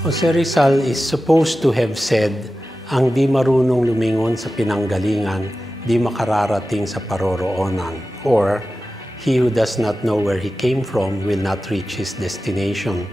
Jose Rizal is supposed to have said, ang di marunong lumingon sa pinanggalingan, di makararating sa paroroonan. Or, he who does not know where he came from will not reach his destination.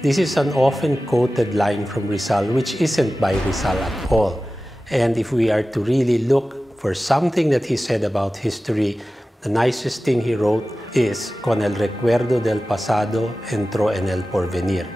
This is an often quoted line from Rizal, which isn't by Rizal at all. And if we are to really look for something that he said about history, the nicest thing he wrote is, Con el recuerdo del pasado entro en el porvenir.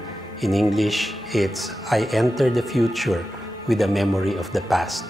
In English, it's I enter the future with a memory of the past.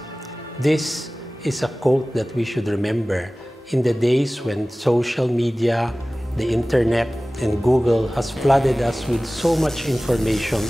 This is a quote that we should remember in the days when social media, the internet, and Google has flooded us with so much information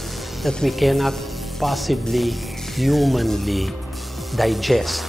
that we cannot possibly humanly digest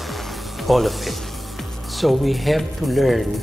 all of it. So we have to learn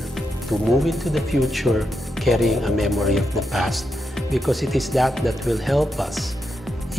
to move into the future carrying a memory of the past because it is that that will help us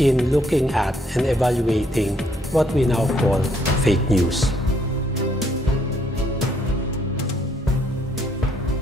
in looking at and evaluating what we now call fake news.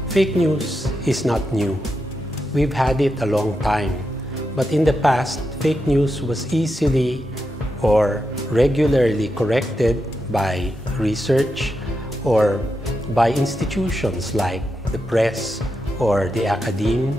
Fake news is not new. We've had it a long time. But in the past, fake news was easily or regularly corrected by research or by institutions like the press or the academe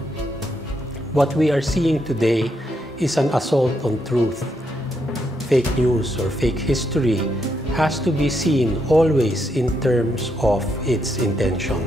what we are seeing today is an assault on truth. Fake news or fake history has to be seen always in terms of its intention.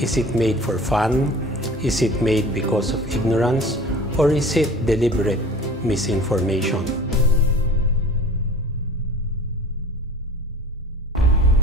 Is it made for fun? Is it made because of ignorance? Or is it deliberate misinformation?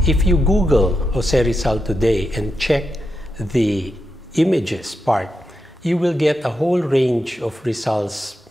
If you Google Jose Rizal today and check the images part you will get a whole range of Rizal's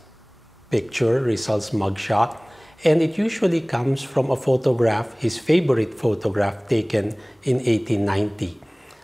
picture, Rizal's mugshot, and it usually comes from a photograph, his favorite photograph taken in 1890.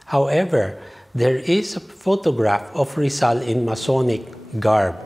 However, there is a photograph of Rizal in Masonic garb,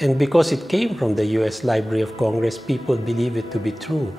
and because it came from the US Library of Congress, people believe it to be true.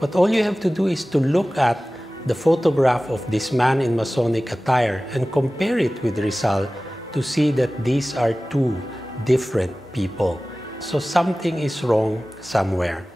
But all you have to do is to look at the photograph of this man in Masonic attire and compare it with Rizal to see that these are two different people. So something is wrong somewhere.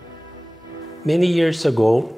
Many years ago,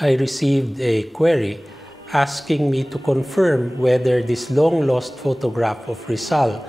I received a query asking me to confirm whether this long lost photograph of Rizal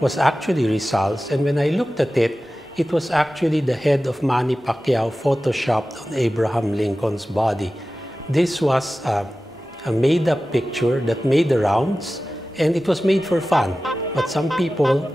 was actually Rizal's. And when I looked at it, it was actually the head of Manny Pacquiao photoshopped on Abraham Lincoln's body. This was a, a made up picture that made the rounds and it was made for fun. But some people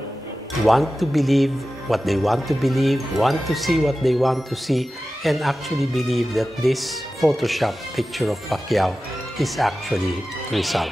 want to believe what they want to believe, want to see what they want to see, and actually believe that this Photoshop picture of Pacquiao is actually Rizal.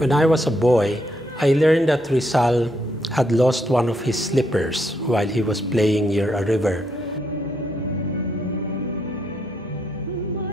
When I was a boy, I learned that Rizal had lost one of his slippers while he was playing near a river.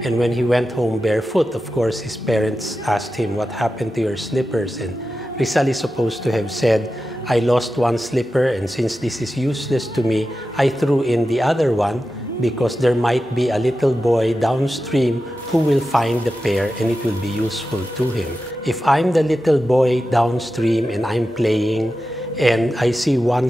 And when he went home barefoot, of course, his parents asked him, What happened to your slippers? And Rizal is supposed to have said, I lost one slipper, and since this is useless to me, I threw in the other one because there might be a little boy downstream who will find the pair and it will be useful to him. If I'm the little boy downstream and I'm playing, and I see one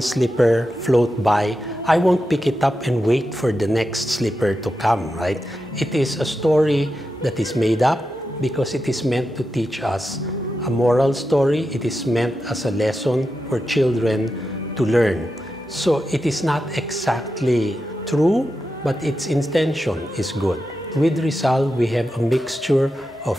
slipper float by, I won't pick it up and wait for the next slipper to come, right? It is a story that is made up because it is meant to teach us a moral story. It is meant as a lesson for children to learn. So it is not exactly true, but its intention is good. With Rizal, we have a mixture of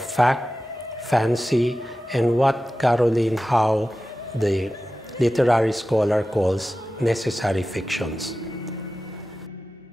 fact, fancy, and what Caroline Hau, the literary scholar calls necessary fictions.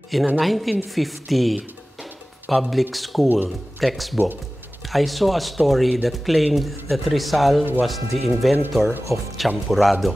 In a 1950 public school textbook, I saw a story that claimed that Rizal was the inventor of champurrado.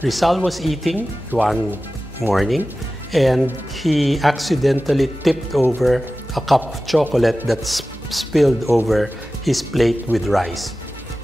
Rizal was eating one morning and he accidentally tipped over a cup of chocolate that spilled over his plate with rice.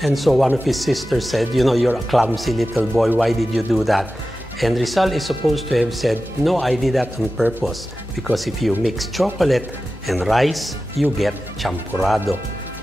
And so one of his sisters said, you know, you're a clumsy little boy, why did you do that? And Rizal is supposed to have said, no, I did that on purpose because if you mix chocolate and rice, you get champurado.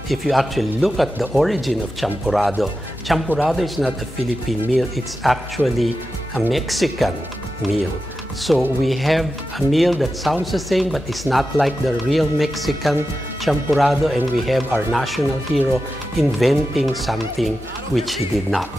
If you actually look at the origin of champurado, champurado is not a Philippine meal, it's actually a Mexican meal. So we have a meal that sounds the same but it's not like the real Mexican champurrado and we have our national hero inventing something which he did not.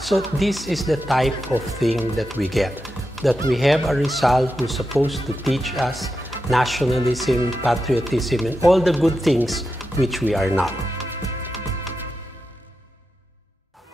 So this is the type of thing that we get. That we have a Rizal who's supposed to teach us nationalism, patriotism, and all the good things which we are not.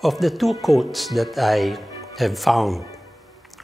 Of the two quotes that I have found,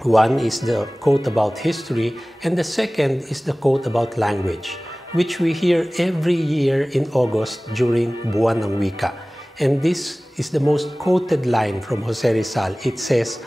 one is the quote about history, and the second is the quote about language, which we hear every year in August during Buwan ng Wika. And this is the most quoted line from Jose Rizal. It says,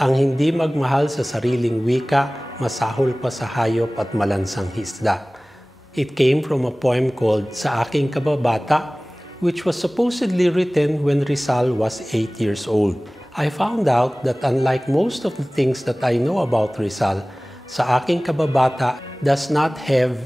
Ang hindi magmahal sa sariling wika, masahol pa sa hayop at malansang hisda. It came from a poem called Sa Aking Kababata, which was supposedly written when Rizal was 8 years old. I found out that unlike most of the things that I know about Rizal, Sa Aking Kababata does not have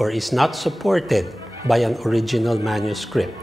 or is not supported by an original manuscript.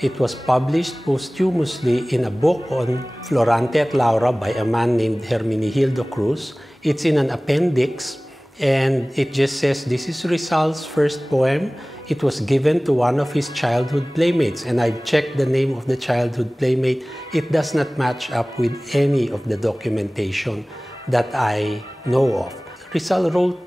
It was published posthumously in a book on Florante at Laura by a man named Hermenegildo Cruz. It's in an appendix and it just says this is Rizal's first poem. It was given to one of his childhood playmates and I checked the name of the childhood playmate. It does not match up with any of the documentation that I know of. Rizal wrote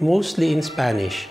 mostly in Spanish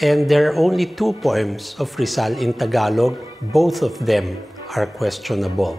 and there are only two poems of Rizal in Tagalog. Both of them are questionable.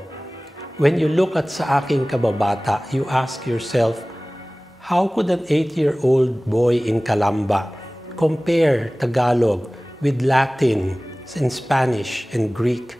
When you look at Sa Aking Kababata, you ask yourself, how could an eight-year-old boy in Calamba compare Tagalog with Latin and Spanish and Greek?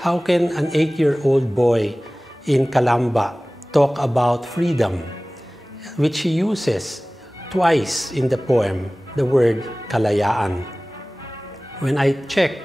How can an eight-year-old boy in Calamba talk about freedom, which he uses twice in the poem the word kalayaan. When I checked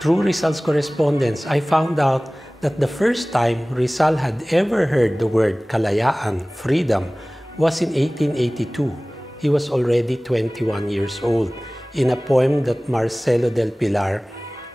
through Rizal's correspondence, I found out that the first time Rizal had ever heard the word kalayaan, freedom, was in 1882. He was already 21 years old in a poem that Marcelo del Pilar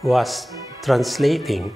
was translating.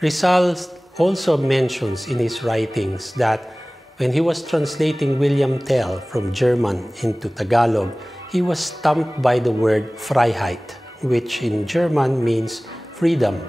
Rizal also mentions in his writings that when he was translating William Tell from German into Tagalog, he was stumped by the word Freiheit, which in German means freedom.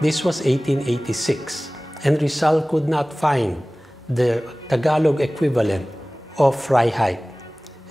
This was 1886, and Rizal could not find the Tagalog equivalent of Freiheit.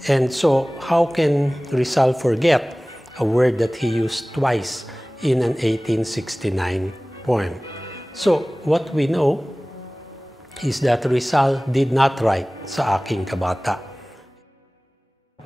And so, how can Rizal forget a word that he used twice in an 1869 poem? So, what we know is that Rizal did not write sa aking kabata.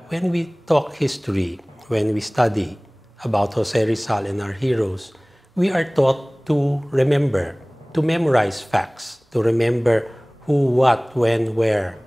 When we talk history, when we study about Jose Rizal and our heroes, we are taught to remember, to memorize facts, to remember who, what, when, where,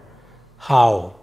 how.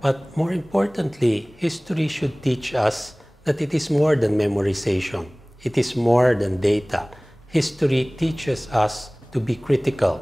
But more importantly, history should teach us that it is more than memorization. It is more than data. History teaches us to be critical,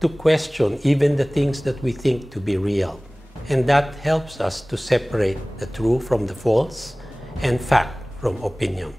to question even the things that we think to be real. And that helps us to separate the true from the false and fact from opinion.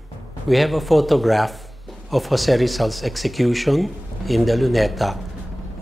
We have a photograph of Jose Rizal's execution in the Luneta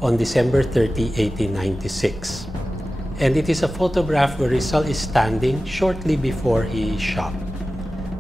on December 30, 1896. And it is a photograph where Rizal is standing shortly before he is shot.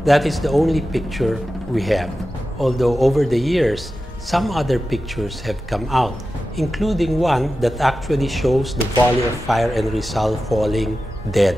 That is the only picture we have, although over the years, some other pictures have come out including one that actually shows the volley of fire and Rizal falling dead.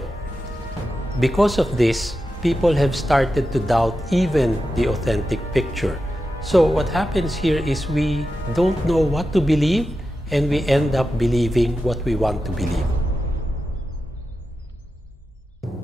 Because of this, people have started to doubt even the authentic picture. So what happens here is we don't know what to believe and we end up believing what we want to believe.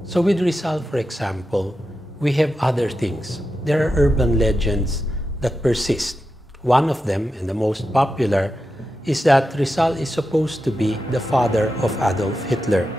So with Rizal, for example, we have other things. There are urban legends that persist. One of them, and the most popular, is that Rizal is supposed to be the father of Adolf Hitler.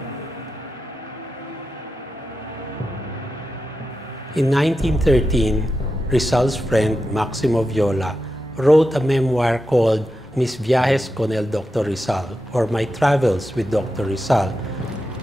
In 1913, Rizal's friend Maximo Viola wrote a memoir called Mis Viajes con el Dr. Rizal, or My Travels with Dr. Rizal,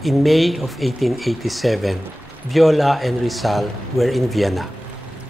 in May of 1887, Viola and Rizal were in Vienna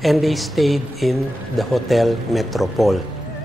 and they stayed in the Hotel Metropole.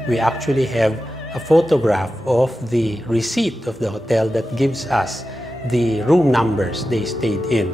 We actually have a photograph of the receipt of the hotel that gives us the room numbers they stayed in.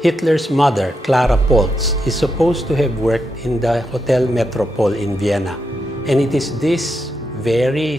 Hitler's mother, Clara Polz, is supposed to have worked in the Hotel Metropole in Vienna. And it is this very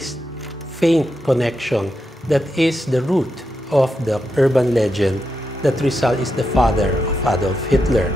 faint connection that is the root of the urban legend that Rizal is the father of Adolf Hitler.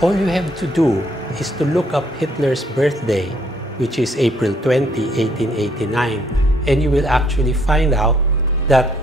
All you have to do is to look up Hitler's birthday, which is April 20, 1889, and you will actually find out that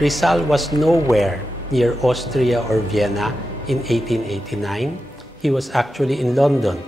Rizal was nowhere near Austria or Vienna in 1889. He was actually in London,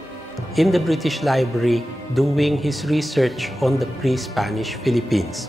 in the British Library, doing his research on the pre-Spanish Philippines.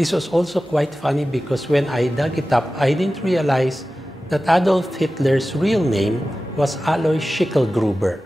This was also quite funny because when I dug it up, I didn't realize that Adolf Hitler's real name was Alois Schickelgruber,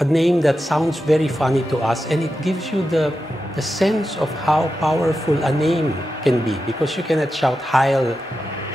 a name that sounds very funny to us and it gives you the, the sense of how powerful a name can be because you cannot shout Heil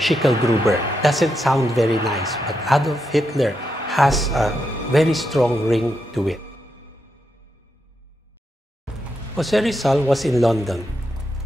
Schickelgruber. Doesn't sound very nice, but Adolf Hitler has a very strong ring to it. Jose Rizal was in London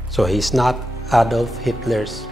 so he's not Adolf Hitler's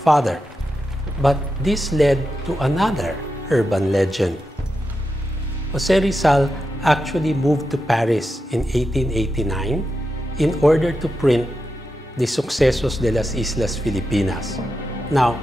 father. But this led to another urban legend. Jose Rizal actually moved to Paris in 1889 in order to print the Sucesos de las Islas Filipinas. Now,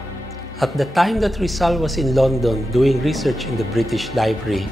at the time that Rizal was in London doing research in the British Library,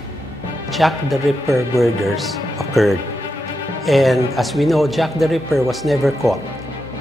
Jack the Ripper murders occurred. And as we know, Jack the Ripper was never caught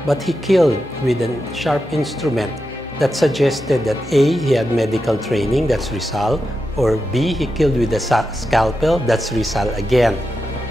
but he killed with a sharp instrument that suggested that A, he had medical training, that's Rizal, or B, he killed with a scalpel, that's Rizal again.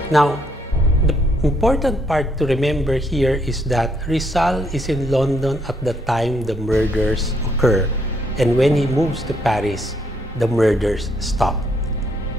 Now, the important part to remember here is that Rizal is in London at the time the murders occur, and when he moves to Paris, the murders stop.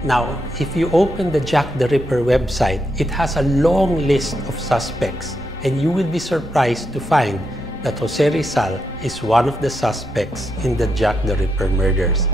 Now, if you open the Jack the Ripper website, it has a long list of suspects and you will be surprised to find that Jose Rizal is one of the suspects in the Jack the Ripper murders.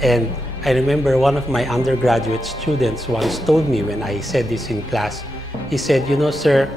And I remember one of my undergraduate students once told me when I said this in class, he said, you know, sir,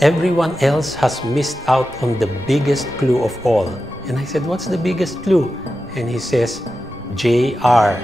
everyone else has missed out on the biggest clue of all. And I said, what's the biggest clue? And he says, J.R.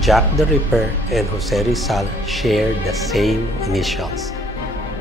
Jack the Ripper and Jose Rizal share the same initials.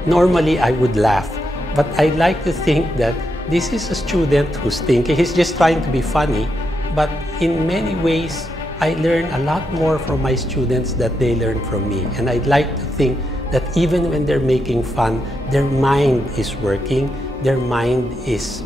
Normally, I would laugh, but I like to think that this is a student who's thinking, he's just trying to be funny, but in many ways, I learn a lot more from my students that they learn from me. And I'd like to think that even when they're making fun, their mind is working, their mind is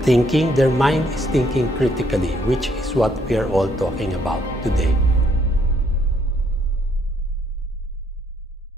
thinking, their mind is thinking critically, which is what we are all talking about today.